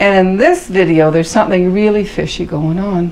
And in this video, there's something really fishy going on.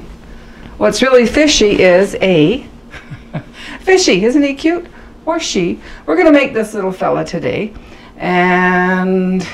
What's really fishy is a fishy, isn't he cute? Or she. We're going to make this little fella today. And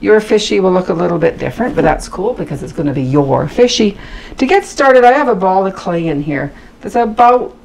your fishy will look a little bit different, but that's cool because it's going to be your fishy. To get started, I have a ball of clay in here that's about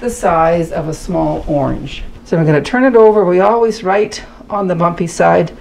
the size of a small orange. So I'm going to turn it over. We always write on the bumpy side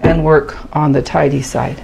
and work on the tidy side.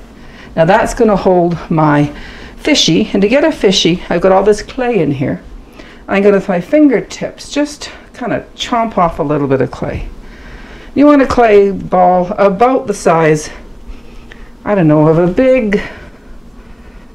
Now that's going to hold my fishy. And to get a fishy, I've got all this clay in here. I'm going to, with my fingertips, just kind of chomp off a little bit of clay. You want a clay ball about the size, I don't know, of a big,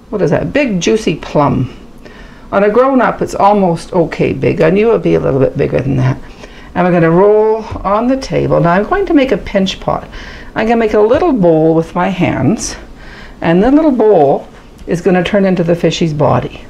what is that, big juicy plum. On a grown up, it's almost okay big. I knew it would be a little bit bigger than that. And we're going to roll on the table. Now I'm going to make a pinch pot. I'm going to make a little bowl with my hands. And the little bowl is going to turn into the fishy's body.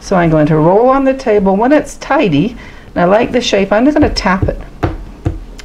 So I'm going to roll on the table. When it's tidy, and I like the shape, I'm just going to tap it.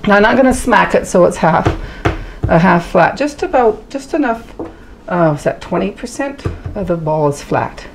Now I'm not going to smack it so it's half, a half flat. Just about, just enough, uh, what's that, 20% of the ball is flat.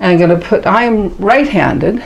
And I'm going to put, I'm right-handed,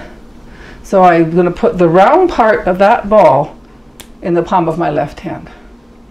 so I'm going to put the round part of that ball in the palm of my left hand.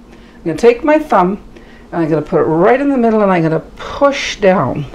I'm going to take my thumb and I'm going to put it right in the middle and I'm going to push down.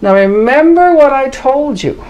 Now remember what I told you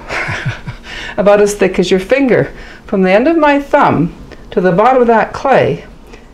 about as thick as your finger. From the end of my thumb to the bottom of that clay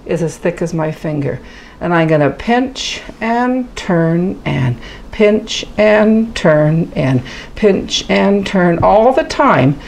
is as thick as my finger. And I'm going to pinch and turn and pinch and turn and pinch and turn all the time,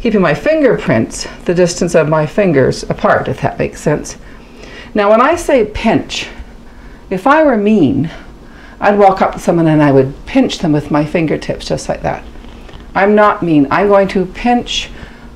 keeping my fingerprints the distance of my fingers apart, if that makes sense. Now, when I say pinch, if I were mean, I'd walk up to someone and I would pinch them with my fingertips just like that. I'm not mean. I'm going to pinch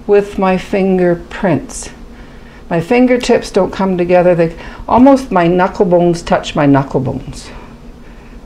with my fingerprints. My fingertips don't come together. They almost my knuckle bones touch my knuckle bones.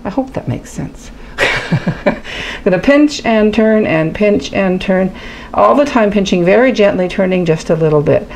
I hope that makes sense. I'm going to pinch and turn and pinch and turn all the time pinching very gently turning just a little bit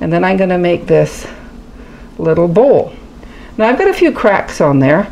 and then I'm going to make this little bowl now I've got a few cracks on there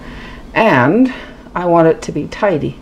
and I want it to be tidy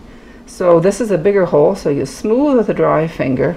so this is a bigger hole so you smooth with a dry finger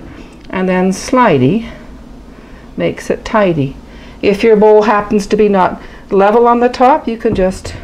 and then slidey makes it tidy if your bowl happens to be not level on the top, you can just,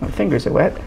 my fingers are wet,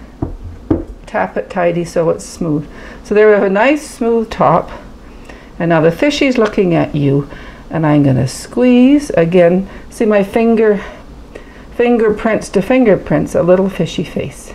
tap it tidy so it's smooth. So there we have a nice smooth top. And now the fishy's looking at you and I'm going to squeeze again. See my finger, fingerprints to fingerprints, a little fishy face.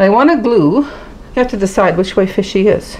I want to glue. You have to decide which way fishy is.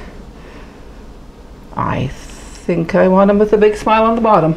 I think I want him with a big smile on the bottom.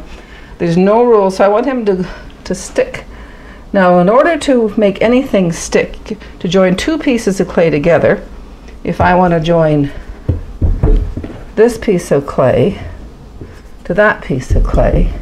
There's no rule, so I want him to, to stick. Now, in order to make anything stick, to join two pieces of clay together, if I want to join this piece of clay to that piece of clay,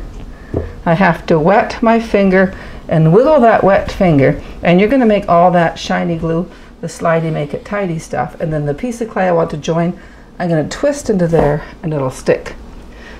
I have to wet my finger and wiggle that wet finger, and you're going to make all that shiny glue, the slidey make it tidy stuff, and then the piece of clay I want to join, I'm going to twist into there and it'll stick.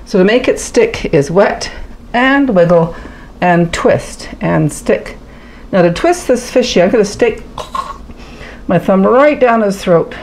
So to make it stick is wet and wiggle and twist and stick. Now to twist this fishy, I'm going to stick my thumb right down his throat.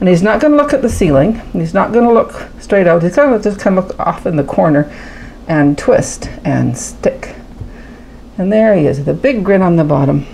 And he's not going to look at the ceiling. He's not going to look straight out. He's going to just kind of look off in the corner and twist and stick. And there he is, a big grin on the bottom.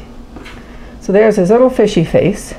So there's his little fishy face.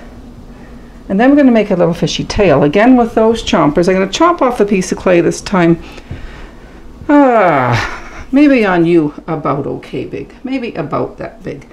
And then we're going to make a little fishy tail. Again with those chompers. I'm going to chomp off a piece of clay this time Ah, maybe on you about okay big. Maybe about that big.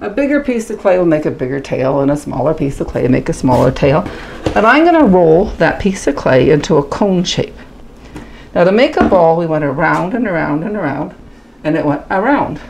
A bigger piece of clay will make a bigger tail and a smaller piece of clay will make a smaller tail. And I'm going to roll that piece of clay into a cone shape. Now to make a ball we went around and around and around and it went around.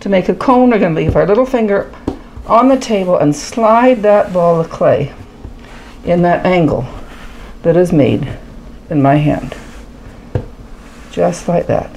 To make a cone we're going to leave our little finger on the table and slide that ball of clay in that angle that is made in my hand just like that.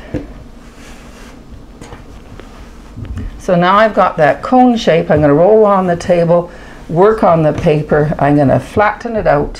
So now I've got that cone shape. I'm going to roll on the table, work on the paper. I'm going to flatten it out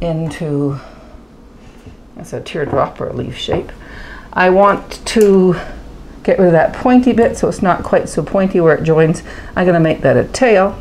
into, that's a teardrop or a leaf shape. I want to get rid of that pointy bit so it's not quite so pointy where it joins. I'm going to make that a tail.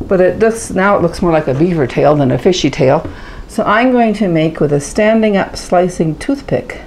But it looks, now it looks more like a beaver tail than a fishy tail. So I'm going to make with a standing up slicing toothpick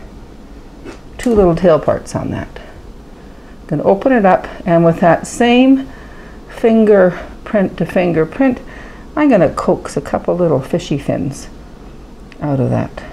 two little tail parts on that. I'm going to open it up and with that same fingerprint to fingerprint, I'm going to coax a couple little fishy fins out of that.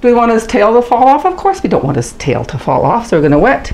Do we want his tail to fall off? Of course we don't want his tail to fall off, so we're going to wet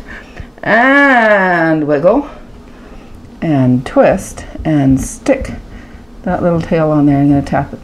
and wiggle and twist and stick that little tail on there. I'm going to tap it.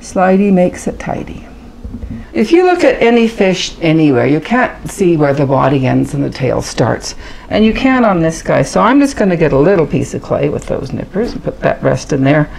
Slidey makes it tidy. If you look at any fish anywhere, you can't see where the body ends and the tail starts. And you can on this guy. So I'm just going to get a little piece of clay with those nippers and put that rest in there.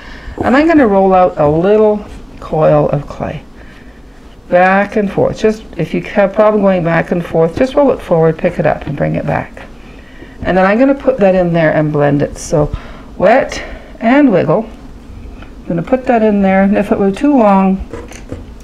And I'm going to roll out a little coil of clay. Back and forth. Just if you have problem going back and forth, just roll it forward, pick it up, and bring it back. And then I'm going to put that in there and blend it. So wet and wiggle. I'm going to put that in there. And if it were too long,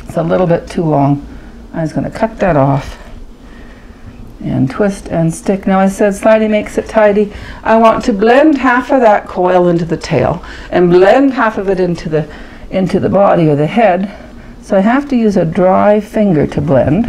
it's a little bit too long. I'm just going to cut that off and twist and stick. Now I said slidey makes it tidy. I want to blend half of that coil into the tail and blend half of it into the into the body or the head. So I have to use a dry finger to blend.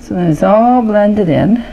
So then it's all blended in.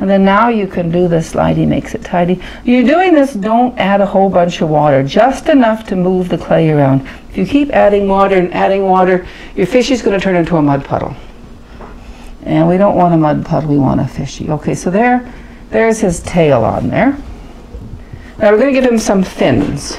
And then now you can do the slidey makes it tidy. You're doing this, don't add a whole bunch of water, just enough to move the clay around. If you keep adding water and adding water, your fish is going to turn into a mud puddle. And we don't want a mud puddle, we want a fishy. Okay, so there, there's his tail on there. Now we're going to give him some fins.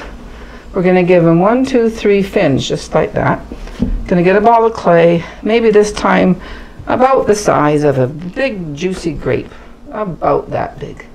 We're going to give him one, two, three fins, just like that. Going to get a ball of clay, maybe this time about the size of a big juicy grape about that big.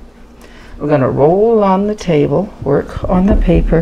We're going to roll on the table, work on the paper,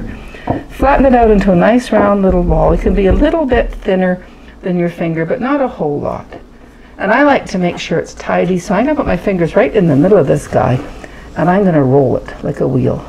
flatten it out into a nice round little ball. It can be a little bit thinner than your finger, but not a whole lot. And I like to make sure it's tidy, so I'm going to put my fingers right in the middle of this guy, and I'm going to roll it like a wheel.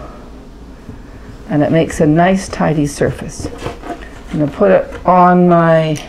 And it makes a nice tidy surface. I'm going to put it on my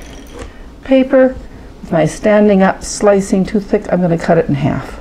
paper with my standing up slicing toothpick. I'm going to cut it in half.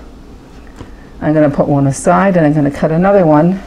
I'm going to put one aside and I'm going to cut another one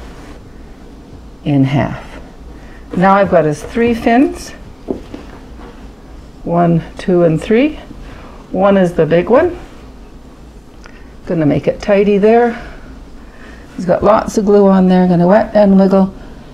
in half. Now I've got his three fins. One, two, and three. One is the big one. Going to make it tidy there. He's got lots of glue on there. Going to wet and wiggle.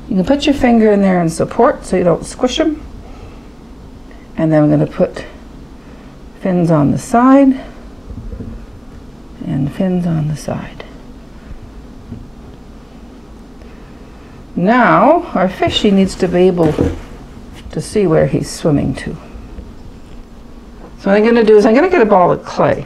You can put your finger in there and support so you don't squish them. And then I'm going to put fins on the side and fins on the side. Now, our fishy needs to be able to see where he's swimming to. So what I'm going to do is I'm going to get a ball of clay.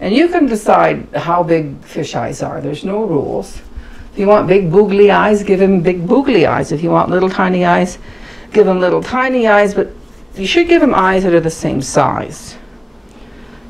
And you can decide how big fish eyes are. There's no rules. If you want big boogly eyes, give him big boogly eyes. If you want little tiny eyes, give him little tiny eyes. But you should give him eyes that are the same size.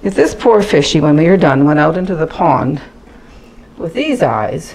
If this poor fishy, when we are done, went out into the pond with these eyes,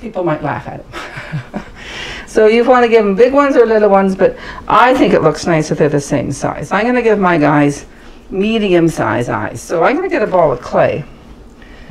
people might laugh at him. so you want to give them big ones or little ones, but I think it looks nice if they're the same size. I'm going to give my guys medium size eyes. So I'm going to get a ball of clay,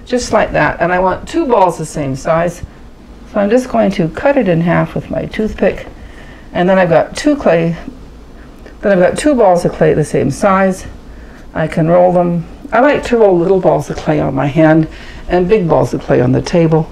just like that, and I want two balls the same size. So I'm just going to cut it in half with my toothpick, and then I've got two clay, then I've got two balls of clay the same size. I can roll them. I like to roll little balls of clay on my hand and big balls of clay on the table.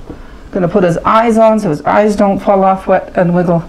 Going to put his eyes on so his eyes don't fall off, wet and wiggle,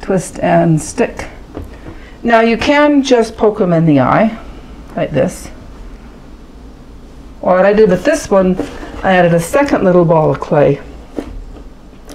twist and stick. Now you can just poke him in the eye, like this. Or what I did with this one, I added a second little ball of clay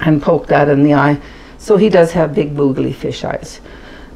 and poked that in the eye. So he does have big boogly fish eyes.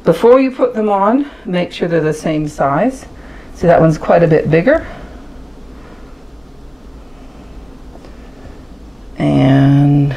Before you put them on, make sure they're the same size. See that one's quite a bit bigger. And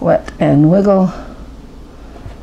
wet and wiggle,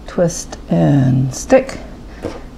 twist and stick.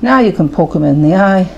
Now you can poke him in the eye.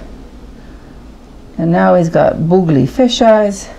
And now he's got boogly fish eyes.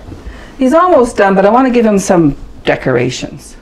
He's almost done, but I want to give him some decorations.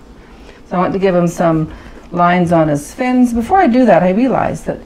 So I want to give him some lines on his fins. Before I do that, I realize that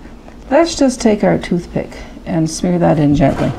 let's just take our toothpick and smear that in gently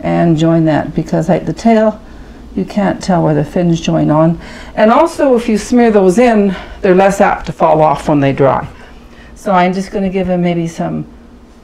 and join that because like the tail you can't tell where the fins join on. And also if you smear those in they're less apt to fall off when they dry. So I'm just going to give him maybe some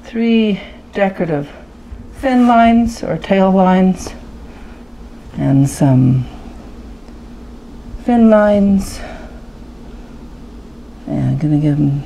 three decorative fin lines or tail lines and some fin lines. And I'm going to give him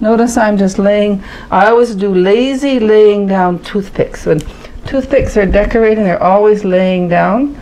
Notice I'm just laying, I always do lazy laying down toothpicks. When toothpicks are decorating, they're always laying down.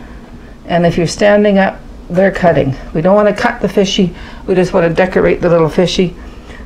And if you're standing up, they're cutting. We don't want to cut the fishy, we just want to decorate the little fishy.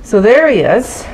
So there he is.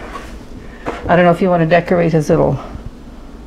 I don't know if you want to decorate his little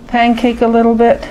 pancake a little bit.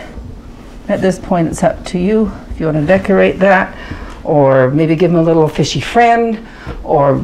At this point, it's up to you if you want to decorate that, or maybe give him a little fishy friend, or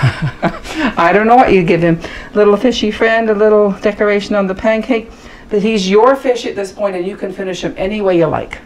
I don't know what you give him. Little fishy friend, a little decoration on the pancake. But he's your fish at this point and you can finish him any way you like.